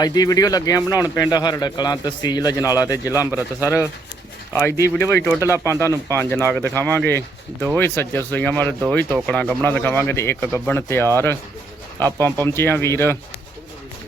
ਅੱਜ ਦੀ ਵੀਡੀਓ ਲੱਗੇ ਆ ਬਣਾਉਣ ਪਿੰਡ ਹਰੜ ਕਲਾਂ ਤਹਿਸੀਲ ਅਜਨਾਲਾ ਤੇ ਜ਼ਿਲ੍ਹਾ ਅੰਮ੍ਰਿਤਸਰ। ਅੱਜ ਦੀ ਵੀਡੀਓ ਵਿੱਚ ਟੋਟਲ ਆਪਾਂ ਤੁਹਾਨੂੰ ਪੰਜ ਨਾਗ ਦਿਖਾਵਾਂਗੇ। ਦੋ ਹੀ ਸੱਜਰ ਸੂਈਆਂ ਮਾਰ ਦੋ ਹੀ ਤੋਕੜਾਂ ਗੱਬਣਾ ਦਿਖਾਵਾਂਗੇ ਤੇ ਇੱਕ ਗੱਬਣ ਤਿਆਰ। ਆਪਾਂ ਪਹੁੰਚੇ ਆ ਵੀਰ,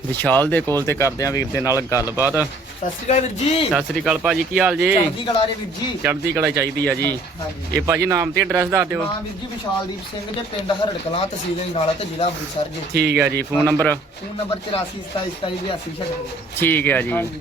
ਵਿਸ਼ਾਲ ਦੇ ਕੋਲ ਤੇ ਕਰਦੇ ਆ ਵੀਰ ਦੇ ਨਾਲ ਗੱਲਬਾਤ। ਸਤਿ ਸ਼੍ਰੀ ਅਕਾਲ ਵੀਰ ਜੀ। ਸਤਿ ਸ੍ਰੀ ਅਕਾਲ ਭਾਜੀ ਕੀ ਹਾਲ ਜੀ? ਚੜ੍ਹਦੀ ਕਲਾ ਦੇ ਵੀਰ ਜੀ। ਚੜ੍ਹਦੀ ਕਲਾ ਚਾਹੀਦੀ ਆ ਜੀ। ਹਾਂਜੀ। ਇਹ ਭਾਜੀ ਨਾਮ ਤੇ ਐਡਰੈਸ ਦੱਸ ਦਿਓ। ਨਾਮ ਵੀਰ ਜੀ ਵਿਸ਼ਾਲਦੀਪ ਸਿੰਘ ਜੇ ਪਿੰਡ ਹਰੜ ਕਲਾਂ ਤਹਿਸੀਲ ਅਜਨਾਲਾ ਤੇ ਜ਼ਿਲ੍ਹਾ ਅੰਮ੍ਰਿਤਸਰ ਜੀ। ਠੀਕ ਹੈ ਜੀ ਫੋਨ ਨੰਬਰ? ਫੋਨ ਨੰਬਰ 84272782 ਠੀਕ ਹੈ ਜੀ। ਹਾਂਜੀ।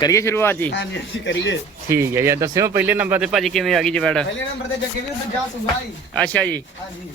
ਕਰੀਏ ਸ਼ੁਰੂਆਤ ਜੀ? ਹਾਂਜੀ ਅਸੀਂ ਕਰੀਏ। ਠੀਕ ਹੈ ਜੀ ਦੱਸਿਓ ਪਹਿਲੇ ਨੰਬਰ ਤੇ ਭਾਜੀ ਕਿਵੇਂ ਆ ਗਈ ਜਵੜ? ਪਹਿਲੇ ਨੰਬਰ ਤੇ ਜੱਗੇ ਵੀਰ ਦੂਜਾ ਸੁਗਾ ਜੀ ਅੱਛਾ ਜੀ। ਹਾਂਜੀ।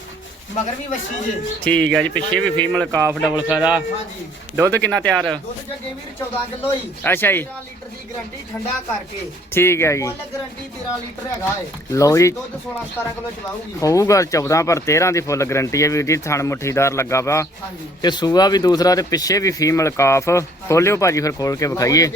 ਮਗਰ ਵੀ ਵੱਛੀ ਜੀ। ਠੀਕ ਹੈ ਜੀ ਪਿੱਛੇ ਵੀ ਫੀਮੇਲ ਕਾਫ ਡਬਲ ਫਾਇਦਾ ਹਾਂਜੀ। ਦੁੱਧ ਕਿੰਨਾ ਤਿਆਰ? ਦੁੱਧ ਜੱਗੇ ਵੀਰ 14 ਕਿਲੋ ਹੀ। ਅੱਛਾ ਜੀ। 13 ਲੀਟਰ ਦੀ ਗਾਰੰਟੀ ਠੰਡਾ ਕਰਕੇ। ਠੀਕ ਹੈ ਜੀ। ਫੁੱਲ ਗਾਰੰਟੀ 13 ਲੀਟਰ ਹੈਗਾ ਏ। ਲਓ ਜੀ। ਦੁੱਧ 16 17 ਕਿਲੋ ਚਵਾਉਗੀ ਹੋਊਗਾ 14 ਪਰ 13 ਦੀ ਫੁੱਲ ਗਰੰਟੀ ਹੈ ਵੀਰ ਜੀ ਥਣ ਮੁੱਠੀਦਾਰ ਲੱਗਾ ਵਾ। ਹਾਂਜੀ। ਤੇ ਸੂਆ ਵੀ ਦੂਸਰਾ ਤੇ ਪਿੱਛੇ ਵੀ ਫੀਮੇਲ ਕਾਫ। ਖੋਲਿਓ ਭਾਜੀ ਫਿਰ ਖੋਲ ਕੇ ਵਿਖਾਈਏ।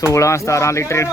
16 17 ਲੀਟਰ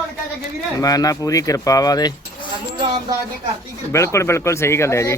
ਮੈਂ ਨਾ ਪੂਰੀ ਕਿਰਪਾ ਵਾ ਦੇ ਬਿਲਕੁਲ ਬਿਲਕੁਲ ਸਹੀ ਗੱਲ ਹੈ ਜੀ।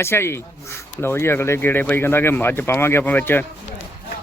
ਅੱਛਾ ਜੀ। ਲਓ ਜੀ ਅਗਲੇ ਗੇੜੇ ਪਈ ਕਹਿੰਦਾ ਕਿ ਮੱਝ ਪਾਵਾਂਗੇ ਆਪਾਂ ਵਿੱਚ।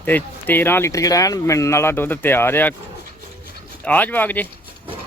ਤੇ 13 ਲੀਟਰ ਜਿਹੜਾ ਐਨ ਮਿਲਣ ਵਾਲਾ ਦੁੱਧ ਤਿਆਰ ਆ। ਆ ਜਵਾਗ ਜੇ।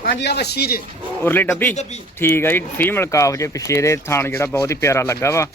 ਹਾਂਜੀ ਆ ਵੱਛੀ ਜੇ। ਉਰਲੀ ਡੱਬੀ। ਠੀਕ ਆ ਜੀ ਫੀਮੇਲ ਕਾਫ ਜੇ ਪਿੱਛੇ ਦੇ ਥਾਣ ਜਿਹੜਾ ਬਹੁਤ ਹੀ ਪਿਆਰਾ ਲੱਗਾ ਵਾ।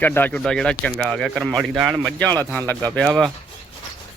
ਚੱਡਾ ਚੁੱਡਾ ਜਿਹੜਾ ਚੰਗਾ ਆ ਗਿਆ ਕਰਮਾਲੀ ਦਾ ਐਨ ਮੱਝਾਂ ਵਾਲਾ ਥਾਣ ਲੱਗਾ ਪਿਆ ਵਾ।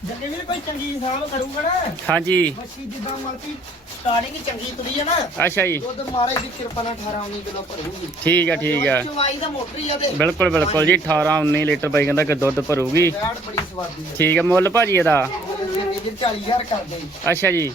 ਜੱਗੇ ਵੀਰ ਕੋਈ ਚੰਗੀ ਸਾਲ ਕਰੂਗਾ ਨਾ? ਹਾਂਜੀ। ਵੱਛੀ ਜਿੱਦਾਂ ਮਲਕੀ ਸਟਾਰਟਿੰਗ ਚੰਗੀ ਤੁਰੀ ਹੈ ਨਾ। ਅੱਛਾ ਜੀ। ਦੁੱਧ ਮਾਰੇ ਦੀ ਕਿਰਪਾ ਨਾਲ 18 19 ਕਿਲੋ ਭਰੂਗੀ। ਠੀਕ ਆ ਠੀਕ ਆ। ਚਵਾਈ ਦਾ ਮੋਟਰ ਹੀ ਆ ਤੇ। ਬਿਲਕੁਲ ਬਿਲਕੁਲ ਜੀ 18 19 ਲੀਟਰ ਬਾਈ ਕਹਿੰਦਾ ਕਿ ਦੁੱਧ ਭਰੂਗੀ। ਬੈੜ ਬੜੀ ਸਵਾਦੀ ਹੈ ਠੀਕ ਆ ਮੁੱਲ ਭਾਜੀ ਇਹਦਾ? ਜੱਗੇ ਵੀਰ 40000 ਕਰ ਦੇ। ਅੱਛਾ ਜੀ।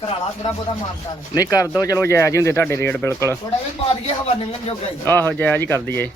ਕਰਾਲਾ ਥੋੜਾ ਮਾਨਤਾ ਨੇ ਨਹੀਂ ਕਰ ਦੋ ਚਲੋ ਜਾਇਜ਼ ਹੀ ਹੁੰਦੇ ਤੁਹਾਡੇ ਰੇਟ ਬਿਲਕੁਲ। ਥੋੜਾ ਵੀ ਪਾ ਦਈਏ ਹਵਾ ਨਿੰਗਣ ਜੋਗਾ ਹੀ। ਆਹੋ ਜਾਇਜ਼ ਹੀ ਕਰ ਦਈਏ।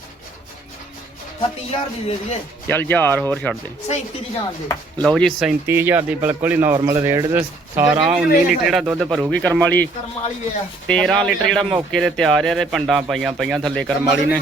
30000 ਦੀ ਦੇ ਦਈਏ। ਚੱਲ ਹਜ਼ਾਰ ਹੋਰ ਛੱਡ ਦੇ। 37 ਦੀ ਜਾਣ ਦੇ। ਲਓ ਜੀ 37000 ਦੀ ਬਿਲਕੁਲ ਹੀ ਨਾਰਮਲ ਰੇਟ ਤੇ 18 19 ਲੀਟਰ ਜਿਹੜਾ ਦੁੱਧ ਭਰੂਗੀ ਕਰਮ ਵਾਲੀ। ਕਰਮ ਵਾਲੀ ਵੇ ਆ 13 ਲੀਟਰ ਜਿਹੜਾ ਮੌਕੇ ਤੇ ਤਿਆਰ ਆ ਤੇ ਪੰਡਾਂ ਪਾਈਆਂ ਪਈਆਂ ਥੱਲੇ ਕਰਮ ਵਾਲੀ ਨੇ।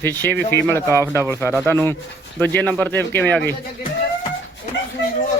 ਪਿੱਛੇ ਵੀ ਫੀਮੇਲ ਕਾਫ ਡਬਲ ਫਾਇਦਾ ਤੁਹਾਨੂੰ। ਦੂਜੇ ਨੰਬਰ ਤੇ ਕਿਵੇਂ ਆ ਗਈ? ਹੋ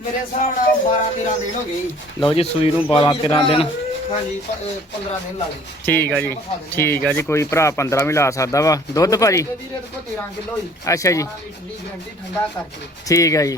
ਮੇਰੇ ਹਿਸਾਬ ਨਾਲ 12 13 ਦਿਨ ਹੋ ਗਏ। ਲਓ ਜੀ ਸੂਈ ਨੂੰ 12 13 ਦਿਨ। ਹਾਂਜੀ ਪ- ਅਹ 15 ਦਿਨ ਲਾ ਲਏ ਠੀਕ ਆ ਜੀ ਠੀਕ ਆ ਜੀ ਕੋਈ ਭਰਾ 15 ਵੀ ਲਾ ਸਕਦਾ ਵਾ। ਦੁੱਧ ਭਾਜੀ? ਤੇ ਵੀਰੇ ਇਹਦੇ ਕੋਲ 13 ਕਿਲੋ ਹੀ। ਅੱਛਾ ਜੀ। 12 ਲੀਟਰ ਦੀ ਗਰੰਟੀ ਠੰਡਾ ਕਰਕੇ। ਠੀਕ ਆ ਜੀ।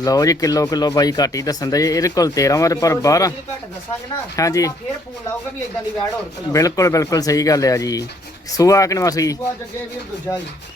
ਲਓ ਜੀ ਕਿਲੋ ਕਿਲੋ ਬਾਈ ਘੱਟ ਦੱਸਣ ਦਾ। ਜੀ ਇਹਦੇ ਕੋਲ 13 ਵਾਰ ਪਰ 12 ਜੇ ਘੱਟ ਦੱਸਾਂਗੇ ਨਾ ਹਾਂਜੀ। ਫੇਰ ਫੋਨ ਲਾਊਗਾ ਵੀ ਇਦਾਂ ਦੀ ਵੈੜ ਹੋਰ ਕਲਾ ਬਿਲਕੁਲ ਬਿਲਕੁਲ ਸਹੀ ਗੱਲ ਆ ਜੀ। ਸੂਆ ਕਿਨਵਾ ਸੂਈ?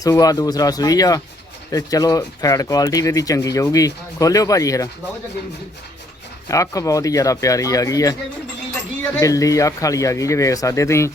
ਸੂਆ ਦੂਸਰਾ ਸੂਈ ਆ। ਤੇ ਚਲੋ ਫੈਟ ਕੁਆਲਿਟੀ ਵੀ ਇਹਦੀ ਚੰਗੀ ਜਾਊਗੀ। ਖੋਲਿਓ ਭਾਜੀ ਫਿਰ। ਅੱਖ ਬਹੁਤ ਹੀ ਜ਼ਿਆਦਾ ਪਿਆਰੀ ਆ ਗਈ ਆ। ਬਿੱਲੀ ਬਿੱਲੀ ਅੱਖ ਵਾਲੀ ਆ ਗਈ ਜੇ ਵੇਖ ਸਕਦੇ ਤੁਸੀਂ।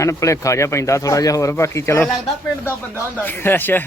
ਐਨ ਭਲੇਖਾ ਜਿਹਾ ਪੈਂਦਾ ਥੋੜਾ ਜਿਹਾ ਹੋਰ ਬਾਕੀ ਚਲੋ। ਲੱਗਦਾ ਪਿੰਡ ਦਾ ਬੰਦਾ ਹੁੰਦਾ ਅੱਛਾ।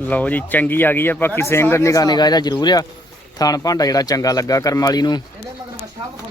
ਲਓ ਜੀ ਚੰਗੀ ਆ ਗਈ ਆ ਬਾਕੀ ਸਿੰਘ ਨਿਗਾ ਨਿਗਾ ਇਹਦਾ ਜ਼ਰੂਰ ਆ। ਥਣ ਭਾਂਡਾ ਜਿਹੜਾ ਚੰਗਾ ਲੱਗਾ ਕਰਮ ਵਾਲੀ ਨੂੰ।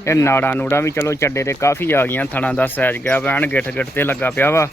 ਇਹ ਨਾੜਾ ਨੂੜਾ ਵੀ ਚਲੋ ਚੱਡੇ ਤੇ ਕਾਫੀ ਆ ਗਈਆਂ ਥਣਾਂ ਦਾ ਸਾਈਜ਼ ਗਿਆ ਵੈਣ ਗਿੱਠ ਗਿੱਠ ਤੇ ਲੱਗਾ ਪਿਆ ਵਾ।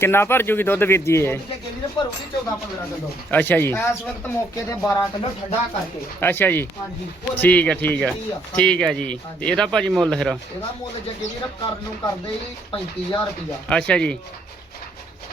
ਕਿੰਨਾ ਭਰ ਜੂਗੀ ਦੁੱਧ ਵੀਰ ਜੀ ਇਹ? ਜੱਗੇ ਵੀਰ ਭਰੂਗੀ 14 15 ਕਿਲੋ। ਅੱਛਾ ਜੀ। ਇਸ ਵਕਤ ਮੌਕੇ ਤੇ 12 ਕਿਲੋ ਠੰਡਾ ਕਰਕੇ। ਅੱਛਾ ਜੀ। ਹਾਂਜੀ। ਠੀਕ ਹੈ ਠੀਕ ਹੈ। ਠੀਕ ਹੈ ਜੀ। ਤੇ ਇਹਦਾ ਭਾਜੀ ਮੁੱਲ ਫਿਰ? ਇਹਦਾ ਮੁੱਲ ਜੱਗੇ ਵੀਰ ਕਰਨ ਨੂੰ ਕਰਦੇ ਹੀ 35000 ਰੁਪਇਆ। ਅੱਛਾ ਜੀ।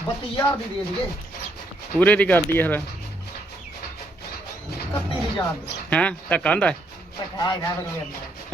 32000 ਦੀ ਦੇ ਦਈਏ। ਪੂਰੇ ਦੀ ਕਰਦੀ ਹੈ ਫਿਰ। 31 ਦੀ ਹੈਂ ਧੱਕਾ ਹੁੰਦਾ? ਨੂੰ ਜਾਂਦਾ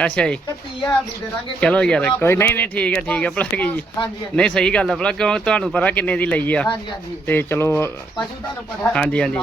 ਅੱਛਾ ਜੀ। 31000 ਦੀ ਦੇ ਦਾਂਗੇ ਚਲੋ ਯਾਰ ਕੋਈ ਨਹੀਂ ਨਹੀਂ ਠੀਕ ਹੈ ਠੀਕ ਹੈ ਭਲਾ ਕੀ ਜੀ। ਹਾਂਜੀ ਨਹੀਂ ਸਹੀ ਗੱਲ ਹੈ ਭਲਾ ਕਿਉਂ? ਤੁਹਾਨੂੰ ਪਤਾ ਕਿੰਨੇ ਦੀ ਲਈ ਆ। ਹਾਂਜੀ ਹਾਂਜੀ। ਤੇ ਚਲੋ ਪਸ਼ੂ ਤੁਹਾਨੂੰ ਪਤਾ ਹਾਂਜੀ, ਹਾਂਜੀ।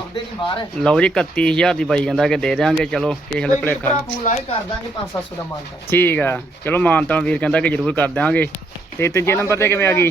ਲਓ ਜੀ 31000 ਦੀ ਬਾਈ ਕਹਿੰਦਾ ਕਿ ਦੇ ਦਿਆਂਗੇ ਚਲੋ ਕਿਸੇ ਵੇਲੇ ਭਲੇਖਾ ਫੋਨ ਲਾਈ ਕਰ ਦਾਂਗੇ 5-700 ਦਾ ਮਾਨਤਾ ਠੀਕ ਆ। ਚਲੋ ਮਾਨਤਾ ਵੀਰ ਕਹਿੰਦਾ ਕਿ ਜ਼ਰੂਰ ਕਰ ਦਿਆਂਗੇ। ਤੇ ਤੀਜੇ ਨੰਬਰ ਤੇ ਕਿਵੇਂ ਆ ਗਈ?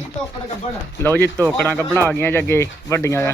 ਲਓ ਜੀ ਤੋਕੜਾਂ ਕੱਢਣਾ। ਆ ਗਈਆਂ ਜੀ ਅੱਗੇ ਵੱਡੀਆਂ ਆ।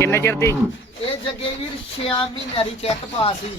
ਕਿੰਨੇ ਚਿਰ ਦੀ? ਇਹ ਜੱਗੇ ਵੀਰ 6 ਮਹੀਨਿਆਂ ਦੀ ਚੈੱਕ ਪਾਸ ਸੀ।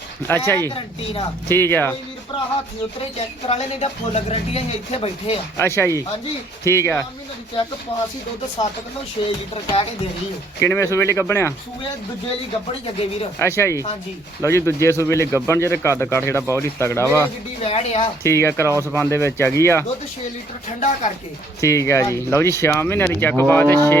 ਅੱਛਾ ਜੀ। ਗਰੰਟੀ ਨਾਲ ਠੀਕ ਆ ਕੋਈ ਭਰਾ ਹੱਥੀ ਉਤਰੇ ਚੈੱਕ ਕਰਾ ਲੈ ਨਹੀਂ ਤਾਂ ਫੁੱਲ ਗਰੰਟੀ ਅਸੀਂ ਇੱਥੇ ਬੈਠੇ ਆ। ਅੱਛਾ ਜੀ। ਹਾਂਜੀ। ਠੀਕ ਆ। 6 ਮਹੀਨਿਆਂ ਦੀ ਚੈੱਕ ਪਾਸ ਸੀ ਦੁੱਧ 7 ਕਿਲੋ 6 ਲੀਟਰ ਕਹਿ ਕੇ ਦੇਣੀ ਹੈ। ਕਿੰਨਵੇਂ ਸੂਬੇ ਲਈ ਗੱਬਣਿਆ ਸੂਏ ਦੂਜੇ ਦੀ ਗੱਬੜੀ ਜੱਗੇ ਵੀਰ। ਅੱਛਾ ਜੀ। ਹਾਂਜੀ। ਲਓ ਜੀ ਦੂਜੇ ਸੂਬੇ ਲਈ ਗੱਬਣ ਜਿਹੜੇ ਕੱਦ ਕੱਟ ਜਿਹੜਾ ਬਹੁਤ ਹੀ ਤਗੜਾ ਵਾ। ਇਹ ਜਿੱਡੀ ਵੈੜ ਆ। ਠੀਕ ਆ ਕ੍ਰਾਸ ਪਾਉਣ ਦੇ ਵਿੱਚ ਆ ਗਈ ਆ। ਦੁੱਧ 6 ਲੀਟਰ ਠੰਡਾ ਕਰਕੇ। ਠੀਕ ਆ ਜੀ। ਲਓ ਜੀ 6 ਮਹੀਨਿਆਂ ਦੀ ਚੱਕ ਬਾਅਦ 6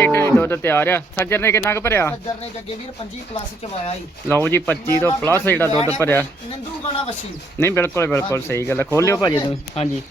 ਲੀਟਰ ਦੀ ਦੁੱਧ ਤਿਆਰ ਆ। ਸੱਜਰ ਨੇ ਕਿੰਨਾ ਕੁ ਭਰਿਆ? ਸੱਜਰ ਨੇ ਜੱਗੇ ਵੀਰ 25 ਪਲੱਸ ਚਵਾਇਆ ਹੀ ਲਓ ਜੀ 25 ਤੋਂ ਪਲੱਸ ਜਿਹੜਾ ਦੁੱਧ ਭਰਿਆ। ਨਿੰਦੂ ਗਾਣਾ ਵਸੀ। ਨਹੀਂ ਬਿਲਕੁਲ ਬਿਲਕੁਲ ਸਹੀ ਗੱਲ ਹੈ ਖੋਲਿਓ ਭਾਜੀ ਤੁਸੀਂ। ਹਾਂਜੀ।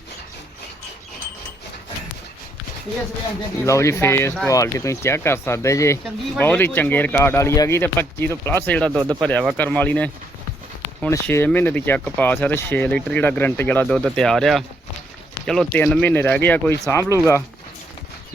ਲਓ ਜੀ ਫੇਸ ਕੁਆਲਿਟੀ ਤੁਸੀਂ ਚੈੱਕ ਕਰ ਸਕਦੇ ਜੇ। ਬਹੁਤ ਹੀ ਚੰਗੇ ਰਿਕਾਰਡ ਵਾਲੀ ਆ ਗਈ ਤੇ 25 ਤੋਂ ਪਲੱਸ ਜਿਹੜਾ ਦੁੱਧ ਭਰਿਆ ਵਾ ਕਰਮ ਵਾਲੀ ਨੇ। ਹੁਣ 6 ਮਹੀਨੇ ਦੀ ਚੈੱਕ ਪਾਸ ਆ ਤੇ 6 ਲੀਟਰ ਜਿਹੜਾ ਗਰੰਟੀ ਵਾਲਾ ਦੁੱਧ ਤਿਆਰ ਆ। ਚਲੋ 3 ਮਹੀਨੇ ਰਹਿ ਗਏ ਆ, ਕੋਈ ਸਾਂਭ ਲੂਗਾ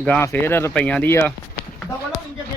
ਗਾਂ ਫੇਰ ਰੁਪਈਆਂ ਦੀ ਆ।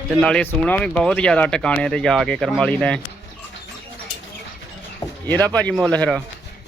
ਤੇ ਨਾਲੇ ਸੋਨਾ ਵੀ ਬਹੁਤ ਜ਼ਿਆਦਾ ਟਿਕਾਣੇ ਤੇ ਜਾ ਕੇ ਕਰਮ ਵਾਲੀ ਨੇ। ਇਹਦਾ ਭਾਜੀ ਮੁੱਲ ਫਿਰ?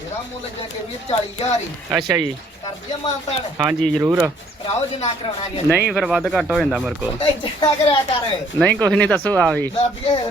ਇਹਦਾ ਮੁੱਲ ਜੱਗੇ ਵੀਰ 40000 ਹੀ। ਅੱਛਾ ਜੀ। ਕਰ ਦਈਏ ਮਾਨਤਾਨ ਹਾਂਜੀ ਜ਼ਰੂਰ। ਕਰਾਓ ਕਰਾਉਣਾ ਨਹੀਂ ਫਿਰ ਵੱਧ ਘੱਟ ਹੋ ਜਾਂਦਾ ਮੇਰੇ ਕੋਲ। ਤਾਂ ਇੱਜ਼ਤ ਕਰਿਆ ਕਰ। ਨਹੀਂ ਕੁਝ ਨਹੀਂ ਦੱਸੋ ਆ ਵੀ।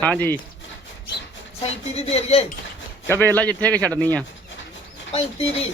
ਹਾਂਜੀ। 37 ਦੀ ਦੇ ਦਈਏ। ਕਬੇਲਾ ਜਿੱਥੇ ਕਿ ਛੱਡਣੀ ਆ। 35 ਦੀ।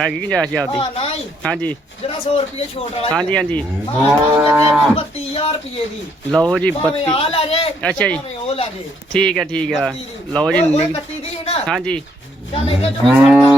ਹੈਗੀ ਗੁੰਜਾਇਸ਼ ਆਪਦੀ? ਹਾਂ ਨਾ ਹੀ ਹਾਂਜੀ। ਜਿਹੜਾ 100 ਰੁਪਏ ਛੋਟ ਵਾਲਾ ਹਾਂਜੀ ਹਾਂਜੀ। ਹਾਂ ਨਾ ਜੱਗੇ 32000 ਰੁਪਏ ਦੀ। ਲਓ ਜੀ ਭਾਵੇਂ 32 ਆ ਲੈ ਜੇ ਅੱਛਾ ਜੀ। ਭਾਵੇਂ ਉਹ ਲੈ ਜੇ। ਠੀਕ ਹੈ ਠੀਕ ਆ 32 ਦੀ। ਲਓ ਜੀ ਉਹ- ਉਹ ਨਿਗ- 31 ਦੀ ਨਾ। ਹਾਂਜੀ। ਚੱਲ ਇਹਦੇ ਚੋਂ ਵੀ ਛੱਡਦਾ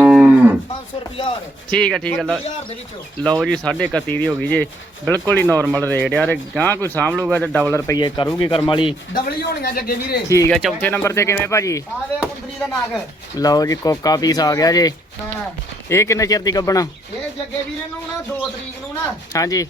500 ਰੁਪਏ ਹੋਰ ਠੀਕ ਹੈ ਠੀਕ ਹੈ ਲਓ- 32000 ਦੇ ਵਿੱਚੋਂ ਲਓ ਜੀ 31.5 ਦੀ ਹੋ ਗਈ ਜੇ। ਬਿਲਕੁਲ ਹੀ ਨਾਰਮਲ ਰੇਟ ਯਾਰ ਗਾਂ ਕੋਈ ਸਾਂਭ ਲੂਗਾ ਤੇ ਡਬਲ ਰੁਪਏ ਕਰੂਗੀ ਕਰਮ ਵਾਲੀ। ਡਬਲ ਹੋਣੀਆਂ ਜੱਗੇ ਵੀਰੇ ਠੀਕ ਹੈ ਚੌਥੇ ਨੰਬਰ ਤੇ ਕਿਵੇਂ ਭਾਜੀ? ਆ ਵੇ ਮੁੰਦਰੀ ਦਾ ਨਾਗ ਲਓ ਜੀ ਕੋਕਾ ਪੀਸ ਆ ਗਿਆ ਜੇ। ਹਾਂ ਇਹ ਕਿੰਨੇ ਚਿਰ ਦੀ ਗੱਬਣਾ? ਇਹ ਜੱਗੇ ਵੀਰੇ ਨੂੰ ਨਾ 2 ਤਰੀਕ ਨੂੰ ਨਾ ਹਾਂਜੀ।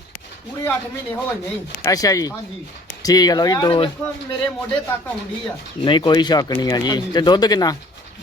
ਪੂਰੇ 8 ਮਹੀਨੇ ਹੋ ਗਏ ਜੀ ਅੱਛਾ ਜੀ। ਹਾਂਜੀ ਠੀਕ ਹੈ ਲਓ ਜੀ ਯਾਰ ਦੋ। ਦੇਖੋ ਮੇਰੇ ਮੋਢੇ ਤੱਕ ਆਉਂਦੀ ਆ। ਨਹੀਂ ਕੋਈ ਸ਼ੱਕ ਨਹੀਂ ਆ ਜੀ। ਤੇ ਦੁੱਧ ਕਿੰਨਾ?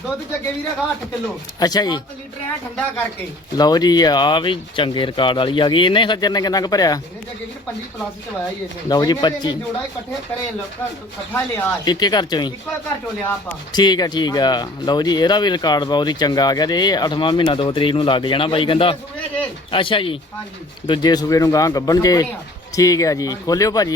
ਦੁੱਧ ਜੱਗੇ ਵੀਰੇ ਦਾ 8 ਕਿਲੋ। ਅੱਛਾ ਜੀ। 7 ਲੀਟਰ ਹੈ ਠੰਡਾ ਕਰਕੇ। ਲਓ ਜੀ ਆ ਵੀ ਚੰਗੇ ਰਿਕਾਰਡ ਵਾਲੀ ਆ ਗਈ। ਇਹਨੇ ਸੱਜਰ ਨੇ ਕਿੰਨਾ ਕੁ ਭਰਿਆ? ਇਹਨੇ ਜੱਗੇ ਵੀਰ 25 ਪਲੱਸ ਚ ਵਾਇਆ ਹੀ ਇਹਨੇ। ਲਓ ਜੀ, ਇਹਨੇ 25 ਜੋੜਾ ਇਕੱਠੇ ਕਰੇ ਲੋਕਾਂ ਇਕੱਠਾ ਲਿਆ ਇੱਕੇ ਘਰ ਚੋਂ ਹੀ? ਇੱਕੋ ਘਰ ਚੋਂ ਲਿਆ ਆਪਾਂ। ਠੀਕ ਹੈ ਠੀਕ ਆ। ਲਓ ਜੀ ਇਹਦਾ ਵੀ ਰਿਕਾਰਡ ਬਹੁਤ ਹੀ ਚੰਗਾ ਆ ਗਿਆ ਤੇ ਇਹ 8ਵਾਂ ਮਹੀਨਾ 2 ਤਰੀਕ ਨੂੰ ਲੱਗ ਜਾਣਾ ਬਾਈ ਕਹਿੰਦਾ। ਸੂਏ ਜੇ। ਅੱਛਾ ਜੀ। ਹਾਂਜੀ। ਦੂਜੇ ਸੂਬੇ ਨੂੰ ਗਾਂ ਜੇ ਗੱਭਣ ਆ। ਠੀਕ ਹੈ ਜੀ। ਖੋਲਿਓ ਭਾਜੀ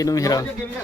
ਇਹਨੂੰ ਵੀ ਲਓ ਫਿਰ ਜੱਗੇ ਵੀਰ।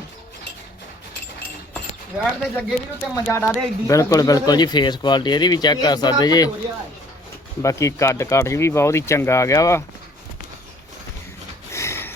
ਯਾਰ ਦੇ ਜੱਗੇ ਵੀਰ ਉੱਤੇ ਮਜ਼ਾ ਡਾ ਦੇ ਏਡੀ ਬਿਲਕੁਲ ਬਿਲਕੁਲ ਜੀ ਫੇਸ ਕੁਆਲਿਟੀ ਇਹਦੀ ਵੀ ਚੈੱਕ ਕਰ ਸਕਦੇ ਜੇ। ਬਾਕੀ ਕੱਦ ਕੱਟ ਵੀ ਬਹੁਤ ਹੀ ਚੰਗਾ ਆ ਗਿਆ ਵਾ।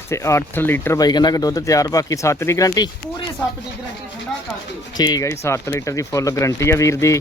ਤੇ 8 ਲੀਟਰ ਬਾਈ ਕਹਿੰਦਾ ਕਿ ਦੁੱਧ ਤਿਆਰ ਬਾਕੀ 7 ਦੀ ਗਰੰਟੀ ਪੂਰੇ 7 ਦੀ ਗਰੰਟੀ ਠੰਡਾ ਕਰਕੇ ਠੀਕ ਹੈ ਜੀ 7 ਲੀਟਰ ਦੀ ਫੁੱਲ ਗਰੰਟੀ ਆ ਵੀਰ ਦੀ।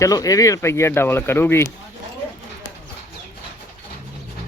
ਚਲੋ ਇਹ ਵੀ ਰੁਪਈਆ ਡਬਲ ਕਰੂਗੀ।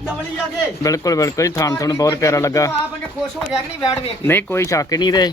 ਡਬਲੀ ਆ ਗਏ ਬਿਲਕੁਲ ਬਿਲਕੁਲ ਜੀ ਥਾਣ ਥਣ ਬਹੁਤ ਪਿਆਰਾ ਲੱਗਾ। ਆਪ ਖੁਸ਼ ਹੋ ਗਿਆ ਕਿ ਨਹੀਂ ਵੈਟ ਵੇਖ? ਨਹੀਂ ਕੋਈ ਸ਼ੱਕ ਨਹੀਂ ਤੇ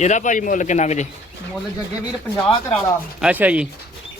ਇਹਦਾ ਭਾਜੀ ਮੁੱਲ ਕਿੰਨਾ ਕੁ ਜੇ? ਮੁੱਲ ਜੱਗੇ ਵੀਰ 50 ਕਰਾ ਲਾ। ਅੱਛਾ ਜੀ।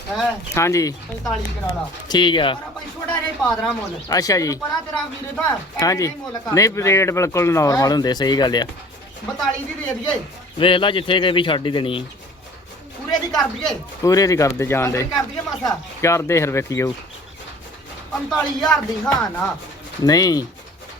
ਹੈ? ਹਾਂਜੀ। 45 ਕਰਾ ਲਾ। ਠੀਕ ਆ। ਪਰ ਆਪਾਂ ਛੋਟਾ ਜਿਹਾ ਹੀ ਪਾ ਦੇਣਾ ਮੁੱਲ। ਅੱਛਾ ਜੀ। ਪਰਾ ਤੇਰਾ ਵੀਰ ਦਾ ਹਾਂਜੀ। ਨਹੀਂ ਰੇਟ ਬਿਲਕੁਲ ਨਾਰਮਲ ਹੁੰਦੇ ਸਹੀ ਗੱਲ ਆ। 42 ਦੀ ਦੇ ਦਈਏ। ਵੇਖ ਲਾ ਜਿੱਥੇ ਗਏ ਵੀ ਛੱਡ ਹੀ ਦੇਣੀ। ਪੂਰੇ ਦੀ ਕਰ ਦਈਏ। ਪੂਰੇ ਦੀ ਕਰਦੇ ਜਾਣ ਦੇ। ਕਰ ਦਈਏ ਮਾਸਾ। ਕਰਦੇ ਹਰ ਵੇਖੀ ਜਾਊ। 45000 ਦੀ ਹਾਂ ਨਾ। ਨਹੀਂ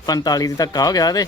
45 ਦੀ ਧੱਕਾ ਹੋ ਗਿਆ ਤੇ।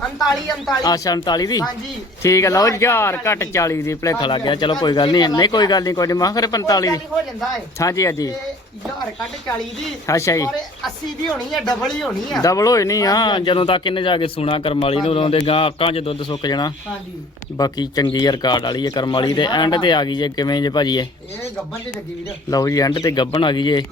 39 39 ਅੱਛਾ 39 ਦੀ? ਹਾਂਜੀ। ਠੀਕ ਹੈ ਲਓ ਜੀ, ਹਜ਼ਾਰ ਘੱਟ 40 ਦੀ ਭਲੇਖਾ ਲੱਗ ਗਿਆ। ਚਲੋ ਕੋਈ ਗੱਲ ਨਹੀਂ ਨਹੀਂ ਕੋਈ ਗੱਲ ਨਹੀਂ ਕੋਈ ਨਹੀਂ ਮਾਂ ਖਰੇ 45 ਦੀ ਹੋ ਜਾਂਦਾ ਹੈ। ਹਾਂਜੀ ਹਾਂਜੀ। ਤੇ ਹਜ਼ਾਰ ਕੱਢ 40 ਦੀ ਅੱਛਾ ਜੀ। ਔਰ 80 ਦੀ ਹੋਣੀ ਹੈ ਡਬਲ ਹੀ ਹੋਣੀ ਆ ਡਬਲ ਹੋਏ ਨਹੀਂ ਆ ਜਦੋਂ ਤੱਕ ਇਹਨੇ ਜਾ ਕੇ ਸੁਣਾ ਕਰਮ ਵਾਲੀ ਨੂੰ ਉਦੋਂ ਦੇ ਗਾਂ ਅੱਖਾਂ 'ਚ ਦੁੱਧ ਸੁੱਕ ਜਾਣਾ। ਹਾਂਜੀ। ਬਾਕੀ ਚੰਗੀ ਰਿਕਾਰਡ ਵਾਲੀ ਹੈ ਕਰਮ ਵਾਲੀ ਤੇ ਐਂਡ ਤੇ ਆ ਗਈ ਜੇ ਕਿਵੇਂ ਜੇ ਭਾਜੀ ਇਹ? ਇਹ ਗੱਬਨ ਚ ਜੱਗੀ ਵੀਰ। ਲਓ ਜੀ ਐਂਡ ਤੇ ਗੱਬਣ ਆ ਗਈ ਜੇ।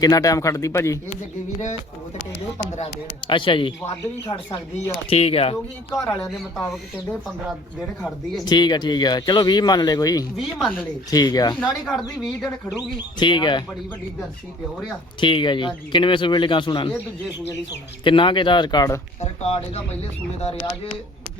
ਕਿੰਨਾ ਟਾਈਮ ਖੜਦੀ ਭਾਜੀ? ਇਹ ਜੱਗੀ ਵੀਰ ਉਹ ਤੇ ਕਹਿੰਦੇ 15 ਦਿਨ। ਅੱਛਾ ਜੀ। ਵੱਧ ਵੀ ਖੜ ਸਕਦੀ ਆ। ਠੀਕ ਆ। ਕਿਉਂਕਿ ਘਰ ਵਾਲਿਆਂ ਦੇ ਮੁਤਾਬਕ ਕਹਿੰਦੇ 15 ਦਿਨ ਖੜਦੀ ਹੈ ਠੀਕ ਆ ਠੀਕ ਆ। ਚਲੋ 20 ਮੰਨ ਲੈ ਕੋਈ। 20 ਮੰਨ ਲੈ ਠੀਕ ਆ। ਮਹੀਨਾ ਨਹੀਂ ਖੜਦੀ 20 ਦਿਨ ਖੜੂਗੀ। ਠੀਕ ਹੈ। ਬੜੀ ਵੱਡੀ ਦਰਸੀ ਪਿਓਰ ਆ। ਠੀਕ ਆ ਜੀ। ਕਿੰਨਵੇਂ ਸੂਬੇ ਲਈ ਗਾਂ ਸੁਣਾ ਇਹ ਦੂਜੇ ਸੂਏ ਦੀ ਸੁਣਾ ਕਿੰਨਾ ਕਿਦਾ ਰਿਕਾਰਡ ਰਿਕਾਰਡ ਇਹਦਾ ਪਹਿਲੇ ਸੂਏ ਦਾ ਰਿਹਾ ਜੇ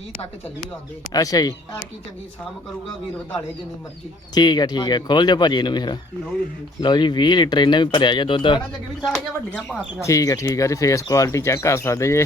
20 ਤੱਕ ਚੱਲੀ ਆਂਦੇ ਅੱਛਾ ਜੀ। ਐਰ ਕੀ ਚੰਗੀ ਸਾਂਭ ਕਰੂਗਾ ਵੀਰ ਵਧਾਲੇ ਜਿੰਨੀ ਮਰਜ਼ੀ। ਠੀਕ ਆ ਠੀਕ ਆ। ਖੋਲ ਦਿਓ ਭਾਜੀ ਇਹਨੂੰ ਵੀ ਫਿਰ। ਲਓ ਜੀ ਲਓ ਜੀ 20 ਲੀਟਰ ਇਹਨੇ ਵੀ ਭਰਿਆ ਜੇ ਦੁੱਧ। ਸਾਡਾ ਜੱਗੀ ਵੀ ਸਾਰੀਆਂ ਵੱਡੀਆਂ ਪਾਤੀਆਂ। ਠੀਕ ਆ ਠੀਕ ਆ ਜੀ ਫੇਸ ਕੁਆਲਿਟੀ ਚੈੱਕ ਕਰ ਸਕਦੇ ਜੇ।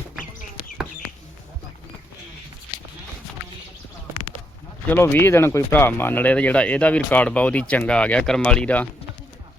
ਚਲੋ 20 ਦਿਨ ਕੋਈ ਭਰਾ ਮੰਨ ਲਏ ਤੇ ਜਿਹੜਾ ਇਹਦਾ ਵੀ ਰਿਕਾਰਡ ਬਹੁਤ ਹੀ ਚੰਗਾ ਆ ਗਿਆ ਕਰਮਾਲੀ ਦਾ।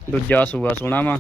ਦੂਜਾ ਸੂਆ ਸੋਹਣਾ ਵਾ।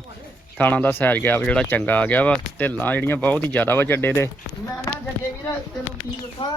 ਥਾਣਾ ਦਾ ਸੈਰ ਗਿਆ ਜਿਹੜਾ ਚੰਗਾ ਆ ਗਿਆ ਵਾ ਢਿੱਲਾਂ ਜਿਹੜੀਆਂ ਬਹੁਤ ਹੀ ਜ਼ਿਆਦਾ ਵਾ ਚੱਡੇ ਦੇ। ਮੈਂ ਨਾ ਜੱਗੇ ਵੀਰ ਤੈਨੂੰ ਕੀ ਦੱਸਾਂ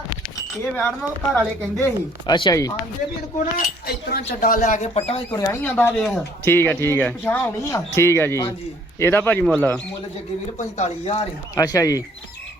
ਇਹ ਵੈੜ ਨੂੰ ਘਰ ਵਾਲੇ ਕਹਿੰਦੇ ਸੀ। ਅੱਛਾ ਜੀ। ਆਂਦੇ ਵੀ ਇਹਦੇ ਕੋਲ ਨਾ ਇਸ ਤਰ੍ਹਾਂ ਚੱਡਾ ਲੈ ਕੇ ਪੱਟਾ ਹੀ ਤੁਰਿਆ ਨਹੀਂ ਆਂਦਾ ਵੇਖ। ਠੀਕ ਹੈ ਠੀਕ ਹੈ ਪਛਾਣ ਹੋਣੀ ਆ। ਠੀਕ ਹੈ ਜੀ। ਹਾਂਜੀ। ਇਹਦਾ ਭਾਜੀ ਮੁੱਲ? ਮੁੱਲ ਜੱਗੇ ਵੀਰ 45000 ਆ। ਅੱਛਾ ਜੀ।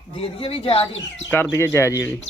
ਦੇ ਦਈਏ ਵੀ ਜਾਇਜ਼ ਹੀ। ਕਰ ਦਈਏ ਜਾਇਜ਼ ਜੀ ਇਹਦੀ।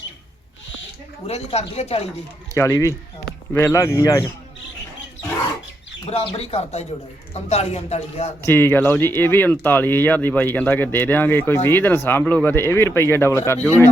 ਪੂਰੇ ਦੀ ਕਰ ਦਈਏ 40 ਦੀ। 40 ਦੀ ਹਾਂ। ਵੇਲਾ ਗੁੰਜਾਇਸ਼ ਬਰਾਬਰ ਹੀ ਕਰਤਾ ਜੋੜਾ। 45 49000 ਠੀਕ ਹੈ ਲਓ ਜੀ ਇਹ ਵੀ 39000 ਦੀ ਬਾਈ ਕਹਿੰਦਾ ਕਿ ਦੇ ਦੇਾਂਗੇ ਕੋਈ 20 ਦਿਨ ਸਾਂਭ ਲਊਗਾ ਤੇ ਇਹ ਵੀ ਰੁਪਈਆ ਡਬਲ ਕਰ ਜੂਗੇ।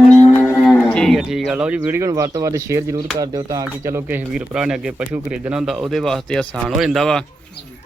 ਠੀਕ ਹੈ ਠੀਕ ਹੈ। ਲਓ ਜੀ ਵੀਡੀਓ ਨੂੰ ਵੱਧ ਤੋਂ ਵੱਧ ਸ਼ੇਅਰ ਜ਼ਰੂਰ ਕਰ ਦਿਓ ਤਾਂ ਕਿ ਚਲੋ ਕਿਸੇ ਵੀਰ ਭਰਾ ਨੇ ਅੱਗੇ ਪਸ਼ੂ ਖਰੀਦਣਾ ਹੁੰਦਾ ਉਹਦੇ ਵਾਸਤੇ ਆਸਾਨ ਹੋ ਜਾਂਦਾ ਵਾ।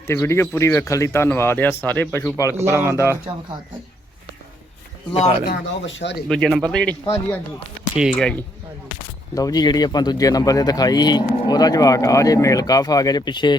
ਤੇ ਵੀਡੀਓ ਪੂਰੀ ਵੇਖਣ ਲਈ ਧੰਨਵਾਦ ਆ ਸਾਰੇ ਪਸ਼ੂ ਪਾਲਕ ਭਰਾਵਾਂ ਦਾ। ਬੱਚਾ ਵਿਖਾਤਾ ਜੀ। ਲਾਲ ਗਾਂ ਦਾ ਉਹ ਬੱਚਾ ਜੀ। ਦੂਜੇ ਨੰਬਰ ਤੇ ਜਿਹੜੀ? ਹਾਂਜੀ ਹਾਂਜੀ। ਠੀਕ ਹੈ ਜੀ। ਹਾਂਜੀ। ਲਓ ਜੀ ਜਿਹੜੀ ਆਪਾਂ ਦੂਜੇ ਨੰਬਰ ਤੇ ਦਿਖਾਈ ਸੀ ਉਹਦਾ ਜਵਾਕ ਆ ਜੇ ਮੇਲ ਕਾਫ ਆ ਗਿਆ ਜੇ ਪਿੱਛੇ।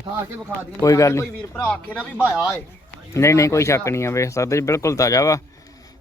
ਕੋਈ ਗੱਲ ਨੀ। ਕੋਈ ਵੀਰ ਭਰਾ ਆਖੇ ਨਾ ਵੀ ਭਾਇਆ ਏ ਨਹੀਂ ਨਹੀਂ ਕੋਈ ਸ਼ੱਕ ਨਹੀਂ ਆ ਵੇਖ ਸਕਦੇ ਜੀ ਬਿਲਕੁਲ ਤਾਜ਼ਾ ਵਾ।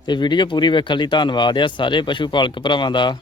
ਤੇ ਵੀਡੀਓ ਪੂਰੀ ਵੇਖਣ ਲਈ ਧੰਨਵਾਦ ਆ ਸਾਰੇ ਪਸ਼ੂ ਪਾਲਕ ਭਰਾਵਾਂ ਦਾ।